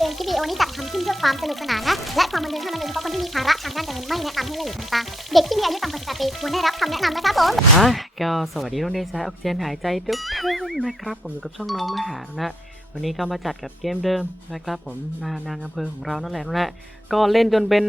เตือนคลิปวิดีโอนี้จัดทำขึ้นเพื่อความสนุกสนานนะ และความบันเทิงเท่านั้นโดยเฉพาะคนที่มีภาระทางด้านการเงินไม่แนะนำให้เล่นหรือทำตามเด็กที่มีอายุต่ำกว่า18ปีควรได้รับคำแนะนำนะครับผม อะก็สวัสดีน้องเดซายออกซิเจนหายใจทุกท่านนะครับ ผมอยู่กับช่องน้องมหานะ วันนี้ก็มาจัดกับเกมเดิมนะครับผมนานางอำเภอของเรานั่นแหละนะ ก็เล่นจนเป็น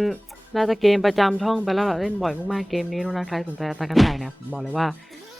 น่าจะเกมประจำช่องไปแล้วล่ะเล่นบ่อยมากๆเกมนี้นะใครสนใจตามกันได้นะผมบอกเลยว่า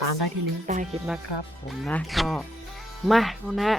ตามได้ที่ลิงก์ใต้คลิปนะครับ ผมนะก็มาเอานะ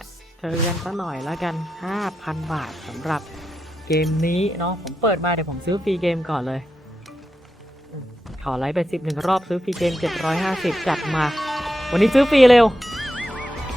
อกันสักหน่อยแล้วกัน 5,000 บาทสำหรับเกมนี้เนาะผมเปิดมาเดี๋ยวผมซื้อฟรีเกมก่อนเลย ขอไลฟ์ไปสิบหนึ่งรอบซื้อฟรีเกม 750 จัดมา วันนี้ซื้อฟรีเร็ว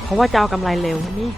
เพราะว่าจะเอากำไรเร็วนี่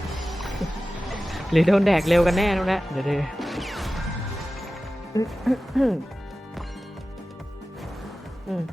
หรือโดนแดกเร็วกันแน่นู้นนะเดี๋ยวเดี๋ยวอืมอืม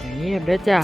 อย่างนี้เด้จ้ะ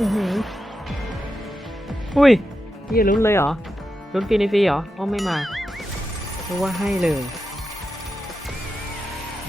อือหืออุ้ยนี่ลุ้นเลยเหรอ ลุ้นฟรีในฟรีเหรออ้อไม่มาเพราะว่าให้เลย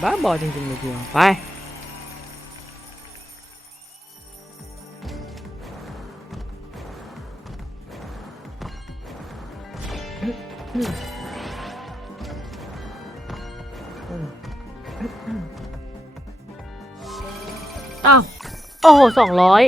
บ้าบอจริงๆเลยทีเดียวไปอ้าว โอ้โหสองร้อย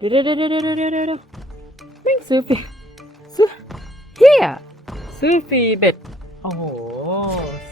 เดี๋ยวเดี๋ยวเดี๋ยวเดี๋ยวเดี๋ยวเดี๋ยวเดี๋ยวแม่งซื้อฟรีซื้อเฮียซื้อฟรีเบ็ด โอ้โห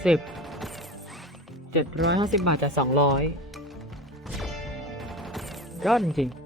สิบเจ็ดร้อยห้าสิบบาทจากสองร้อยยอดจริงๆ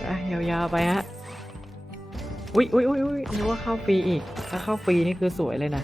ไปยาวๆไปฮะอุ๊ยอุ๊ยอุ๊ยอุ๊ยนึกว่าเข้าฟรีอีก ถ้าเข้าฟรีนี่คือสวยเลยนะ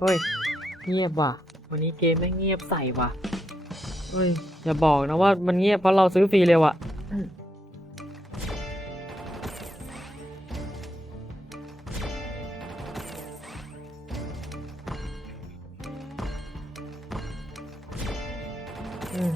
เฮ้ย เงียบว่ะ วันนี้เกมไม่งเงียบใส่ว่ะ เฮ้ย อย่าบอกนะว่ามันเงียบเพราะเราซื้อฟรีเร็วอะอืม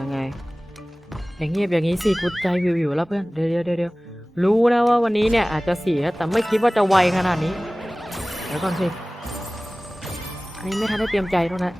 ยังไง อย่างเงียบอย่างนี้สิกูใจวิวอยู่แล้วเพื่อน เดี๋ยวเดี๋ยวเดี๋ยวรู้นะว่าวันนี้เนี่ยอาจจะเสียแต่ไม่คิดว่าจะไวขนาดนี้ เดี๋ยวก่อนสิ อันนี้ไม่ทันได้เตรียมใจเท่านั้น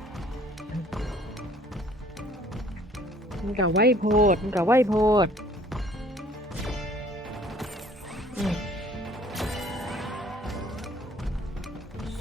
มันกะไหวโพดมันกะไหวโพด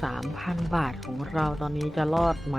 สามพันบาทของเราตอนนี้จะรอดไหม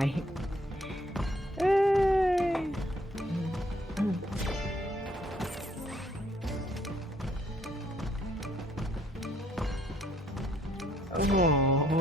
โอ้โหโ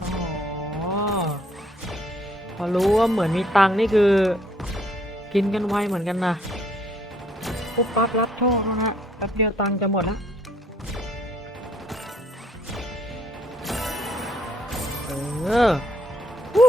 อ้โหพอรู้ว่าเหมือนมีตังค์นี่คือ กินกันไวเหมือนกันนะปุ๊บปั๊บรับโชคแล้วนะแป๊บเดียวตังค์จะหมดแล้วเอออู้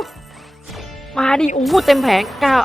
มาดิอู้เต็มแผงเก้า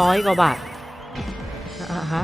ร้อยกว่าบาทอะฮะ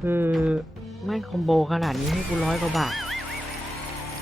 คือ ไม่คอมโบขนาดนี้ให้กูร้อยกว่าบาท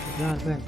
สุดยอดเพื่อน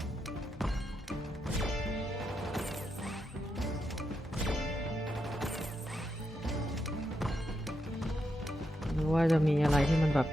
ไม่ว่าจะมีอะไรที่มันแบบ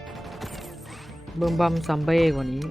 เบิ่มบัมซัมเบ้กว่านี้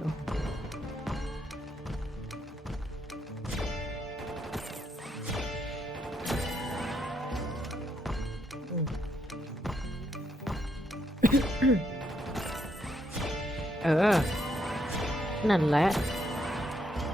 นั่นแหละ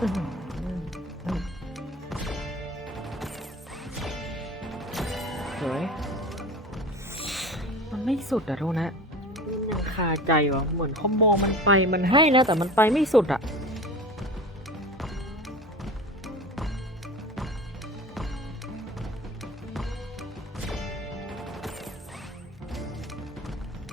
อื้อหือสวยมันไม่สุดอะโทษนะ มันยังคาใจวะเหมือนคอมโบมันไปมันให้แล้วแต่มันไปไม่สุดอะ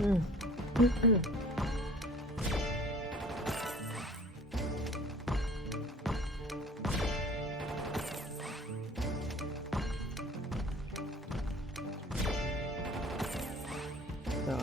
อืมอืมอืม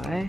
วย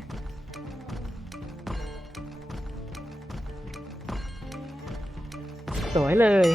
สวยเลย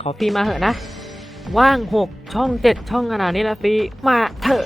ขอฟรีมาเหอะนะ ว่างหกช่องเจ็ดช่องขนาดนี้แล้วฟรีมาเถอะ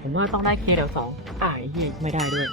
ผมว่าต้องได้เคเดี๋ยวสองอ่ายไม่ได้ด้วย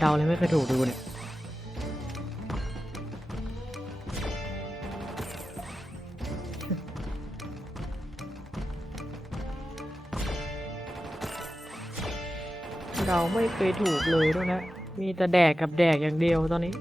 เดาเลยไม่เคยถูกดูเนี่ย เราไม่เคยถูกเลยด้วยนะ มีแต่แดกกับแดกอย่างเดียวตอนนี้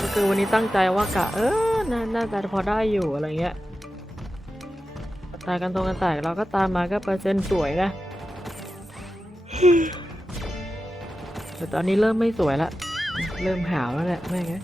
ก็คือวันนี้ตั้งใจว่ากะ เออน,น่าจะพอได้อยู่อะไรเงี้ย ตายกันตรงกันแตกเราก็ตามมาก็เปอร์เซ็นต์สวยนะ แต่ตอนนี้เริ่มไม่สวยละ เริ่มหาวแล้วแหละไม่งั้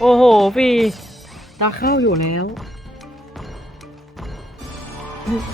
โอ้โหฟีตาเข้าอยู่แล้ว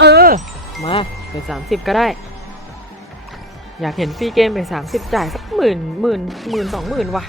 เออ มาไปสามสิบก็ได้ อยากเห็นฟรีเกมไปสามสิบจ่ายสักหมื่นหมื่นหมื่นสองหมื่นว่ะ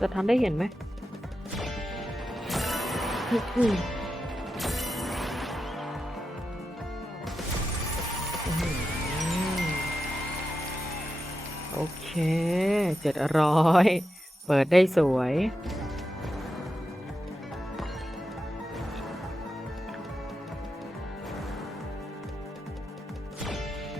จะทันได้เห็นไหมอืมอื้อหือ โอเค เจ็ดร้อย เปิดได้สวย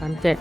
พันเจ็ด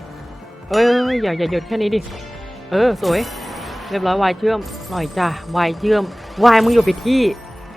เอ้ยอยอย่าอย่าหยุดแค่นี้ดิ เออสวย เรียบร้อยวายเชื่อมหน่อยจ้ะวายเชื่อมวายมึงอยู่ไปที่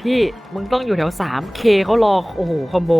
พี่มึงต้องอยู่แถวสามเคเขารอโอ้โหคอมโบ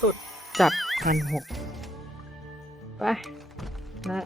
สุดจัดพันหกไปนะ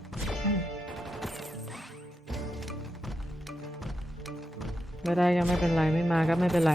ไม่ได้ก็ไม่เป็นไรไม่มาก็ไม่เป็นไร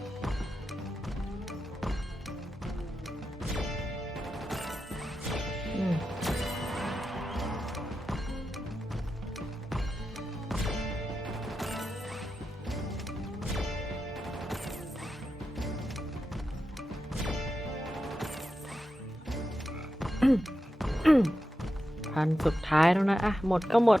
พันสุดท้ายแล้วนะ อะ หมดก็หมด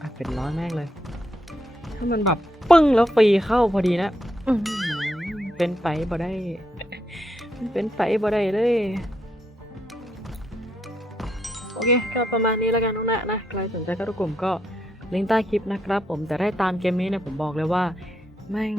อะ เป็นร้อยแม่งเลย ถ้ามันแบบปึ้งแล้วฟรีเข้าพอดีนะเป็นไปบ่ได้มันเป็นไปบ่ได้เลย โอเค ก็ประมาณนี้แล้วกันนุนะนะ ใครสนใจเข้าร่วมกลุ่มก็ลิงก์ใต้คลิปนะครับผมแต่ได้ตามเกมนี้เนี่ยผมบอกเลยว่า แม่ง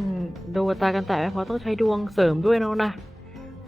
ดูตากันแต่ไม่พอต้องใช้ดวงเสริมด้วยนะนะ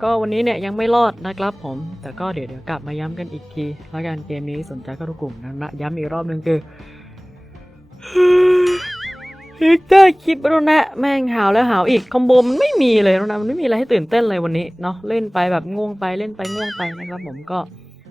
ก็วันนี้เนี่ยยังไม่รอดนะครับผม แต่ก็เดี๋ยวเดี๋ยวกลับมาย้ำกันอีกที แล้วกันเกมนี้สนใจก็ทุกกลุ่มนะนะย้ำอีกรอบหนึงคือฮิกเตอร์คลิปแล้วนะแม่งหาวแล้วหาวอีกคอมโบมันไม่มีเลยนะมันไม่มีอะไรให้ตื่นเต้นเลยวันนี้เนาะเล่นไปแบบง่วงไปเล่นไปง่วงไปนะครับผมก็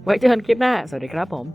ไว้เจอกันคลิปหน้า สวัสดีครับผม